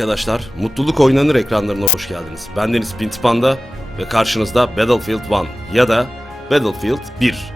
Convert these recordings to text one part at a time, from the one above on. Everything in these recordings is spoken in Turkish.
Arkadaşlar, Mutluluk Oynanır ekranlarına hoş geldiniz. Bendeniz Pintipanda ve karşınızda Battlefield 1 ya da Battlefield 1.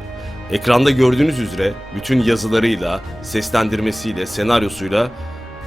Ekranda gördüğünüz üzere bütün yazılarıyla, seslendirmesiyle, senaryosuyla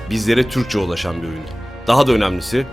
bizlere Türkçe ulaşan bir oyun. Daha da önemlisi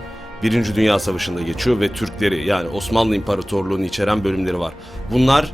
Birinci Dünya Savaşı'nda geçiyor ve Türkleri yani Osmanlı İmparatorluğu'nu içeren bölümleri var. Bunlar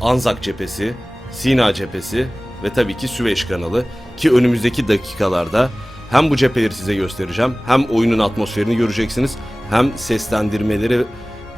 Anzak cephesi, Sina cephesi ve tabii ki Süveyş kanalı ki önümüzdeki dakikalarda hem bu cepheleri size göstereceğim hem oyunun atmosferini göreceksiniz hem seslendirmeleri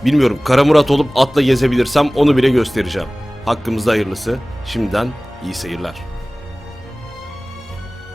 bilmiyorum Kara Murat olup atla gezebilirsem onu bile göstereceğim. Hakkımızda hayırlısı. Şimdiden iyi seyirler.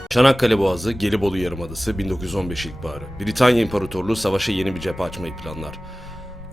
Çanakkale Boğazı, Gelibolu Yarımadası 1915 ilkbaharı. Britanya İmparatorluğu savaşa yeni bir cephe açmayı planlar.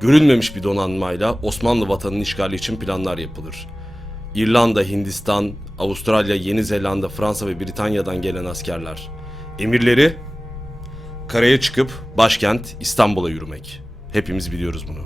Görülmemiş bir donanmayla Osmanlı vatanının işgali için planlar yapılır. İrlanda, Hindistan, Avustralya, Yeni Zelanda, Fransa ve Britanya'dan gelen askerler. Emirleri karaya çıkıp başkent İstanbul'a yürümek. Hepimiz biliyoruz bunu.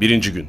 Birinci gün.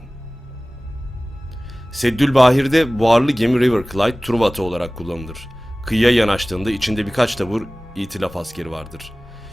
Seddülbahir'de buharlı gemi River Clyde Truvatı olarak kullanılır. Kıyıya yanaştığında içinde birkaç tabur itilaf askeri vardır.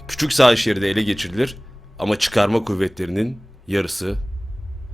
Küçük sahil şeridi ele geçirilir ama çıkarma kuvvetlerinin yarısı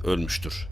ölmüştür.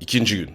İkinci gün.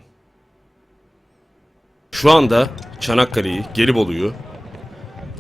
Şu anda Çanakkale'yi, Gelibolu'yu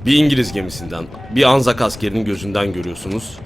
bir İngiliz gemisinden, bir Anzak askerinin gözünden görüyorsunuz.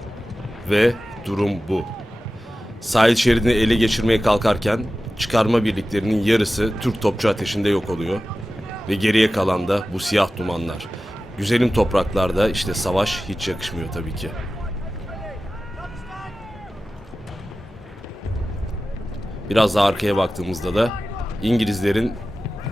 Ve durum bu. Sahil şeridini ele geçirmeye kalkarken çıkarma birliklerinin yarısı Türk topçu ateşinde yok oluyor. Ve geriye kalan da bu siyah dumanlar. Güzelim topraklarda işte savaş hiç yakışmıyor tabii ki. Biraz daha arkaya baktığımızda da İngilizlerin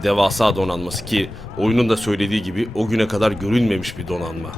devasa donanması ki oyunun da söylediği gibi o güne kadar görülmemiş bir donanma.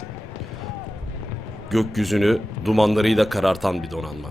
Gökyüzünü dumanlarıyla karartan bir donanma.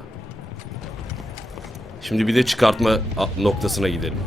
Şimdi bir de çıkartma noktasına gidelim.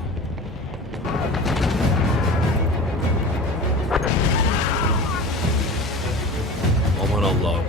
Aman Allah'ım.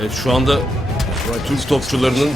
Evet şu anda Türk topçularının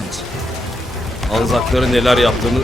Anzakları neler yaptığını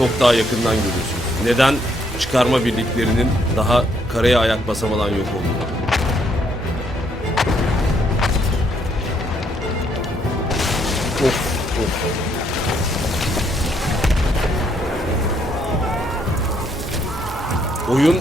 çok daha yakından görüyorsunuz. Neden çıkarma birliklerinin daha karaya ayak basamadan yok olduğunu. Of, of. Oyun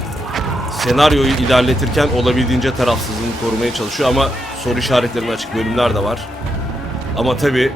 senaryoyu ilerletirken olabildiğince tarafsızlığını korumaya çalışıyor ama soru işaretlerine açık bölümler de var. Ama tabi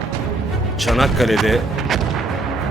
Çanakkale'de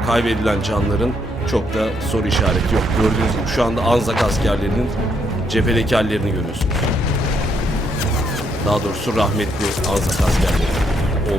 kaybedilen canların çok da soru işareti yok. Gördüğünüz gibi şu anda Anzak askerlerinin cephedeki hallerini görüyorsunuz. Daha doğrusu rahmetli Anzak askerleri. O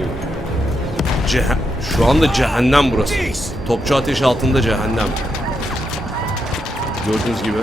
Cehe- şu anda cehennem burası. Topçu ateş altında cehennem. Gördüğünüz gibi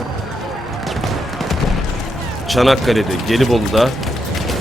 Çanakkale'de, Gelibolu'da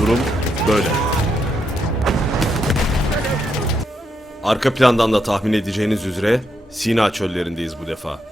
durum böyle. Arka plandan da tahmin edeceğiniz üzere Sina çöllerindeyiz bu defa.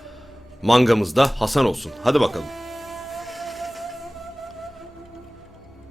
Mangamız da Hasan olsun. Hadi bakalım.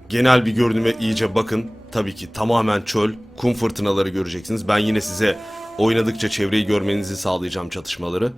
Genel bir görünüme iyice bakın. Tabii ki tamamen çöl, kum fırtınaları göreceksiniz. Ben yine size oynadıkça çevreyi görmenizi sağlayacağım çatışmaları.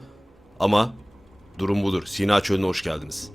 Ama durum budur. Sina çölüne hoş geldiniz.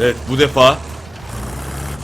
Evet bu defa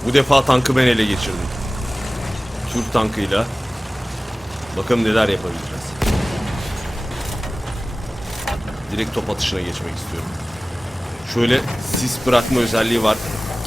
bu defa tankı ben ele geçirdim. Türk tankıyla. Bakalım neler yapabileceğiz. Direkt top atışına geçmek istiyorum. Şöyle sis bırakma özelliği var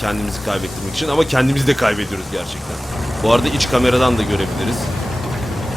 kendimizi kaybettirmek için ama kendimizi de kaybediyoruz gerçekten. Bu arada iç kameradan da görebiliriz.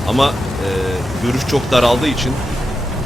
Ama e, görüş çok daraldığı için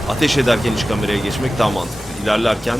ateş ederken iç kameraya geçmek daha mantıklı. İlerlerken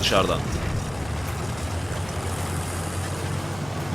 dışarıdan.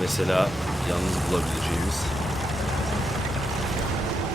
Mesela yalnız bulabileceğimiz.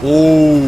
Oo,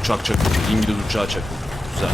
uçak çakıldı. İngiliz uçağı çakıldı. Güzel.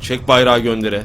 Çek bayrağı göndere.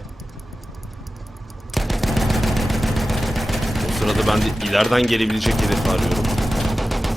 O sırada ben de ileriden gelebilecek hedefi arıyorum.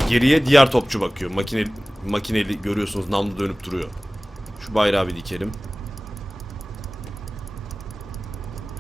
Geriye diğer topçu bakıyor. Makine, makineli görüyorsunuz namlu dönüp duruyor. Şu bayrağı bir dikelim.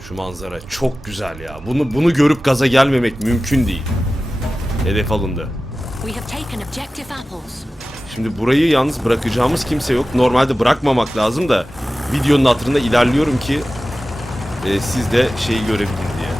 Şu manzara çok güzel ya. Bunu bunu görüp gaza gelmemek mümkün değil. Hedef alındı. Şimdi burayı yalnız bırakacağımız kimse yok. Normalde bırakmamak lazım da videonun hatırında ilerliyorum ki e, siz de şeyi görebilin diye.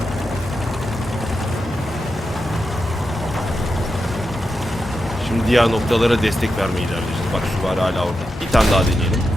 Şimdi diğer noktalara destek vermeyi ilerleyeceğiz. Bak şu var hala orada. Bir tane daha deneyelim.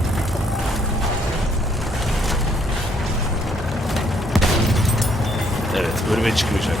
Önüme çıkmayacak.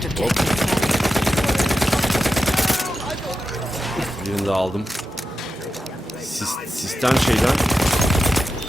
Freddy. Birini de aldım. Sis, sisten şeyden.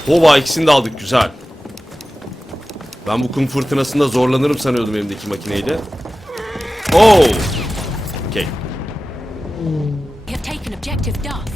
Hova ikisini de aldık güzel. Ben bu kum fırtınasında zorlanırım sanıyordum elimdeki makineyle. Oh! Okay. We taken objective Duff.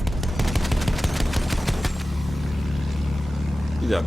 Bir dakika.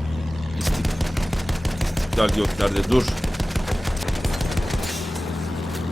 İstik... İstiklal göklerde dur.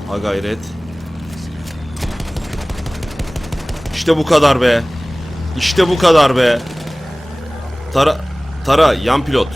Ha gayret. İşte bu kadar be. İşte bu kadar be. Tara, Tara yan pilot.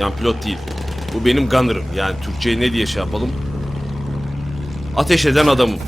Yan pilot değil. Bu benim gunner'ım. Yani Türkçe'ye ne diye şey yapalım. Ateş eden adamım.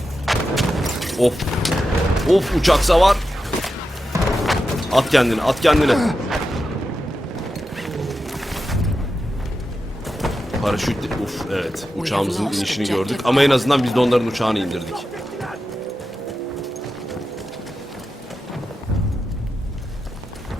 Of. Of uçak savar. At kendini, at kendini. Paraşütle, uf evet. Uçağımızın inişini gördük. Ama en azından biz de onların uçağını indirdik.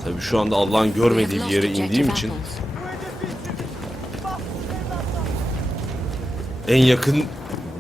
Tabii şu anda Allah'ın görmediği bir yere indiğim için en yakın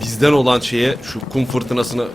bizden olan şeye şu kum fırtınasını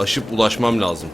aşıp ulaşmam lazım.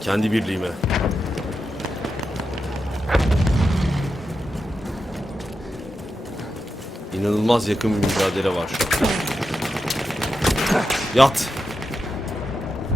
Kendi birliğime. İnanılmaz yakın bir mücadele var şu an. Yat.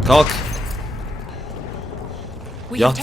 Kalk. Yat.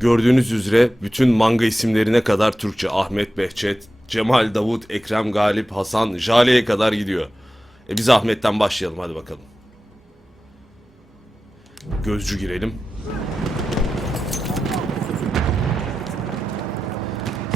Gördüğünüz üzere bütün manga isimlerine kadar Türkçe Ahmet Behçet, Cemal Davut, Ekrem Galip, Hasan, Jale'ye kadar gidiyor. E biz Ahmet'ten başlayalım hadi bakalım. Gözcü girelim.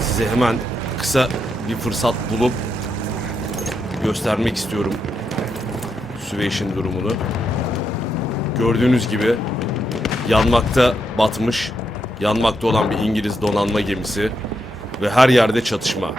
Size hemen kısa bir fırsat bulup göstermek istiyorum Süveyş'in durumunu. Gördüğünüz gibi yanmakta batmış, yanmakta olan bir İngiliz donanma gemisi ve her yerde çatışma.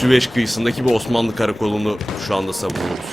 Süveyş kıyısındaki bir Osmanlı karakolunu şu anda savunuyoruz.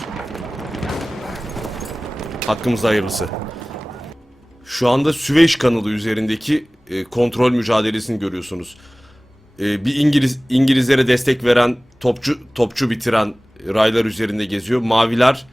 Hakkımızda hayırlısı. Şu anda Süveyş kanalı üzerindeki e, kontrol mücadelesini görüyorsunuz. E, bir İngiliz İngilizlere destek veren topçu topçu bitiren raylar üzerinde geziyor. Maviler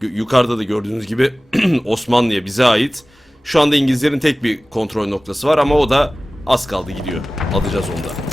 yukarıda da gördüğünüz gibi Osmanlı'ya bize ait. Şu anda İngilizlerin tek bir kontrol noktası var ama o da az kaldı gidiyor. Alacağız onu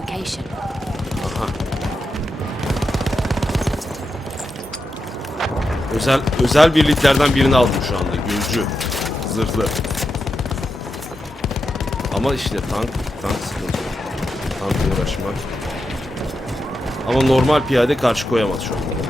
location. Özel özel birliklerden birini aldım şu anda. Gözcü. Zırhlı. Ama işte tank, tank sıkıntı. Tankla uğraşmak. Ama normal piyade karşı koyamaz şu anda.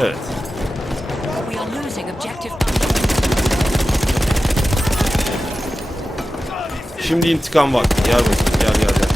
Evet. We are losing objective Şimdi intikam var. Gel bakayım gel gel. gel.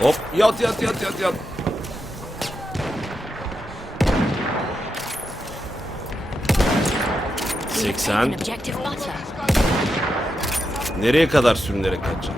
Hop yat yat yat yat yat. We have 80. taken objective Butter. Nereye kadar sürünerek kaçacaksın?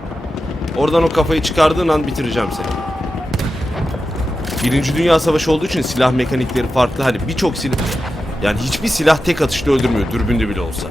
Oradan o kafayı çıkardığın an bitireceğim seni. Birinci Dünya Savaşı olduğu için silah mekanikleri farklı. Hani birçok silah... Yani hiçbir silah tek atışta öldürmüyor. Dürbünlü bile olsa.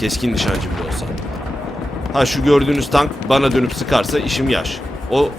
Keskin nişancı bile olsa. Ha şu gördüğünüz tank bana dönüp sıkarsa işim yaş. O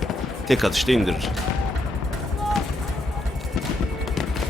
tek atışta indirir.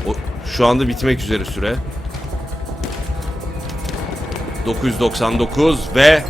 O, şu anda bitmek üzere süre. 999 ve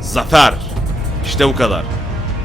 zafer. İşte bu kadar.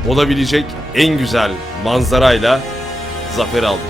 Olabilecek en güzel manzarayla zaferi aldık.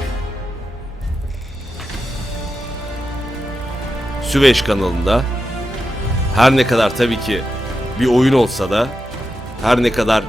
Süveyş kanalında her ne kadar tabii ki bir oyun olsa da her ne kadar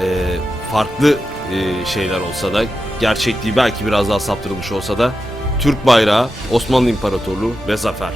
e, farklı e, şeyler olsa da gerçekliği belki biraz daha saptırılmış olsa da Türk bayrağı, Osmanlı İmparatorluğu ve zafer.